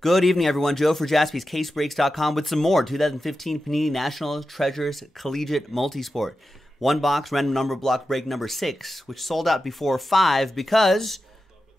Good evening, everyone. Joe for jaspyscasebreaks.com with some more 2015 Panini National Treasures Collegiate Multisport. One box, random number block break number six, which sold out before five because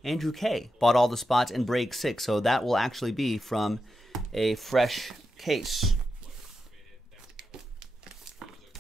Andrew K bought all the spots in break six. So that will actually be from a fresh case.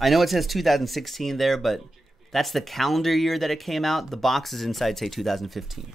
I know it says 2016 there, but that's the calendar year that it came out. The boxes inside say 2015.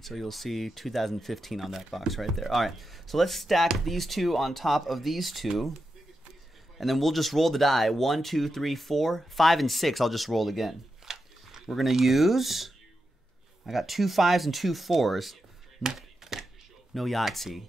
So you'll see 2015 on that box right there. All right, so let's stack these two on top of these two. And then we'll just roll the die. One, two, three, four, five, and six. I'll just roll again. We're going to use, I got two fives and two fours. No Yahtzee.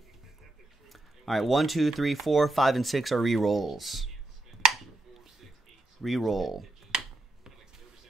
All right, one, two, three, four, five, and six are re-rolls. Re-roll.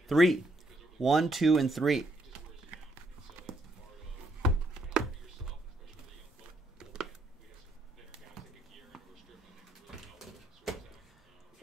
Three. One, two, and three.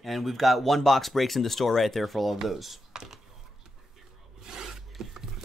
And we've got one box breaks in the store right there for all of those.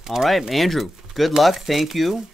All right, Andrew, good luck. Thank you.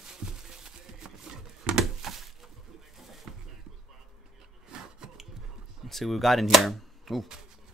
Let's see what we've got in here. Ooh,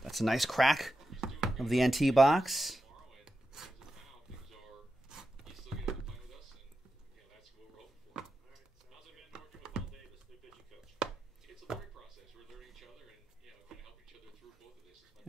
that's a nice crack of the NT box.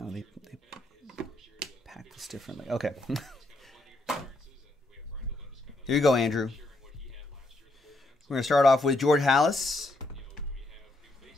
Oh, they, they pack this differently. Okay. Here you go, Andrew. We're going to start off with George Halas,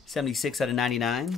76 out of 99.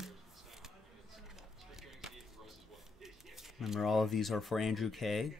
Remember, all of these are for Andrew K.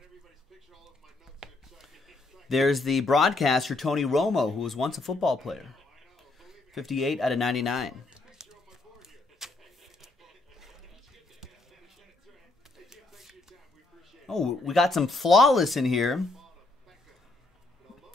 There's the broadcaster, Tony Romo, who was once a football player. 58 out of 99. Oh, we got some flawless in here.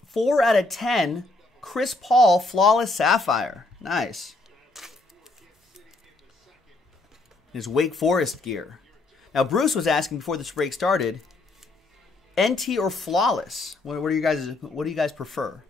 Four out of ten. Chris Paul, flawless sapphire. Nice. His Wake Forest gear. Now, Bruce was asking before this break started, NT or flawless? What, what, are you guys? What do you guys prefer?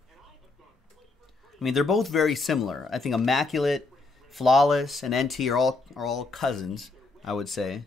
I mean, they're both very similar. I think immaculate, flawless, and NT are all are all cousins. I would say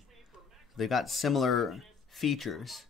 they've got similar features.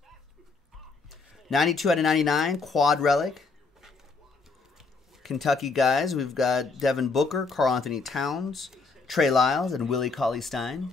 92 out of 99, quad relic. Kentucky guys, we've got Devin Booker, Karl Anthony Towns, Trey Lyles, and Willie Cauley Stein.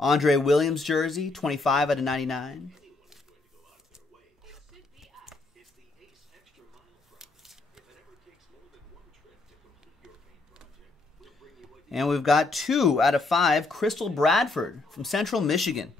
Andre Williams jersey, 25 out of 99. And we've got two out of five, Crystal Bradford from Central Michigan.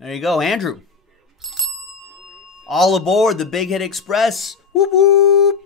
There you go, Andrew. All aboard the Big Hit Express. Whoop whoop.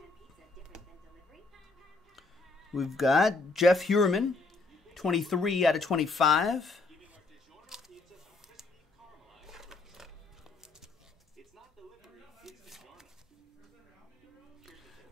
We've got Jeff Heuerman, 23 out of 25.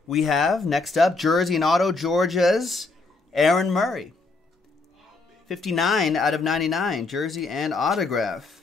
We have next up Jersey and Auto Georgia's Aaron Murray. 59 out of 99, Jersey and autograph.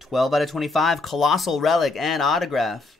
Twelve out of twenty-five, colossal relic and autograph.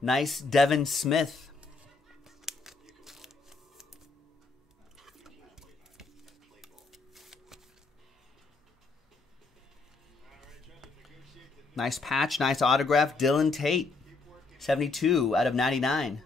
Nice Devin Smith. Nice patch, nice autograph. Dillon Tate, 72 out of 99.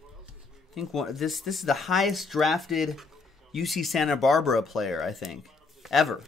I think one, this this is the highest drafted UC Santa Barbara player, I think, ever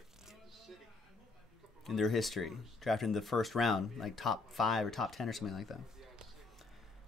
in their history. Drafted in the first round, like top five or top 10 or something like that.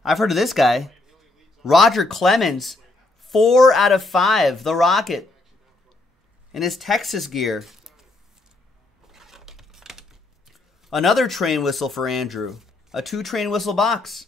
I've heard of this guy. Roger Clemens, four out of five, the Rocket, in his Texas gear. Another train whistle for Andrew. A two train whistle box.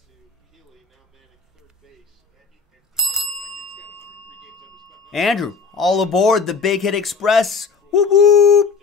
Andrew, all aboard the Big Hit Express. Whoop whoop.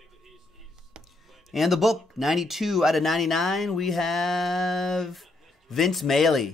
And the book, 92 out of 99, we have Vince Mayle.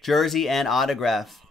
Jersey and autograph.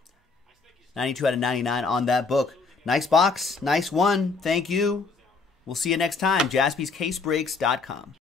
92 out of 99 on that book. Nice box. Nice one. Thank you. We'll see you next time. JaspysCaseBreaks.com.